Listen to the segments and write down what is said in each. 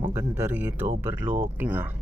maganda rito overlooking ah.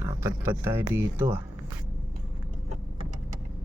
Napadpad tayo dito ah.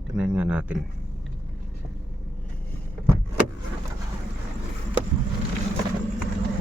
Tingnan nga natin.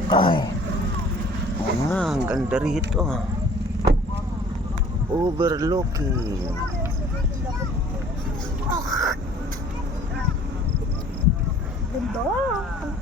Ay. Mga ang ganda rito ah. Overlooking. Ganda.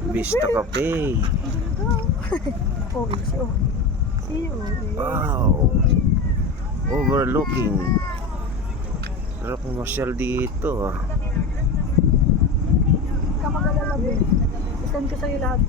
Vista Cafe. Oh, siyo. Siyo. Wow. Overlooking. Sarap masyal dito ah. Ka mag-alala, Ben. Isend ko sa'yo lahat.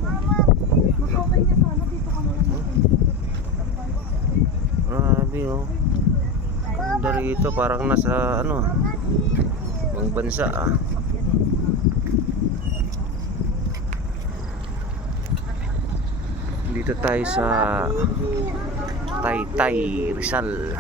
Mas okay na sana dito ka na lang. Grabe oh. Ganda rito parang nasa ano ah. Ibang bansa ah. Dito tayo sa Taytay Rizal.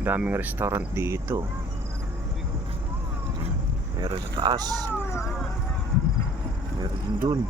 Daming restaurant dito. Meron sa taas. Meron din dun.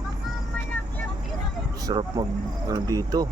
Sarap mag ano dito.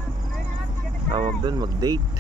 Tawag dun mag date.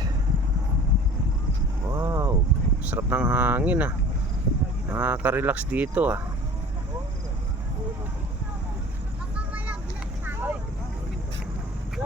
Wow. Sarap ng hangin ah. Nakaka-relax dito ah.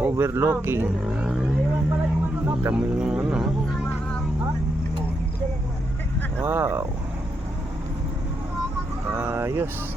Overlooking. Kita mo yung ano. Wow. Ayos.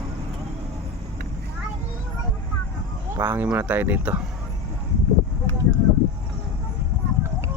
Pahangin muna tayo dito.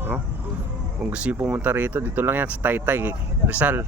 Oh. Kung gusto pumunta rito, dito lang yan sa Taytay, Rizal.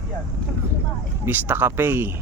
Vista Cafe.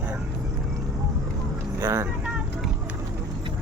Yan. Yan.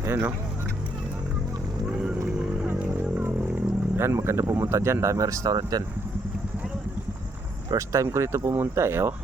Yan oh. Yan, maganda pumunta dyan. Dami restaurant dyan. First time ko dito pumunta eh oh.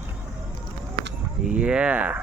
Yeah.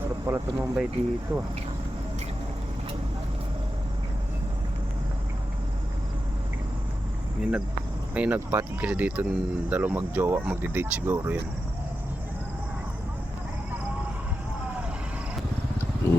Sarap pala tumambay dito ah. May nag may nagpatid kasi dito ng dalawang magjowa magdi-date siguro yun.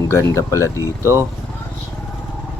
Ganda pala dito.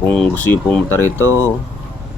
Kung gusto nyo pumunta rito,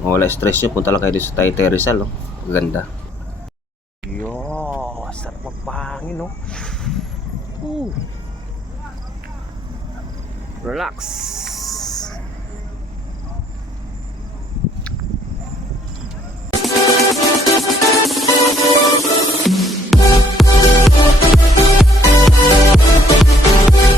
wala stress nyo, punta lang kayo sa Taytay Rizal. Oh. Ganda. Yo, sarap magpahangin oh. Uh. Relax.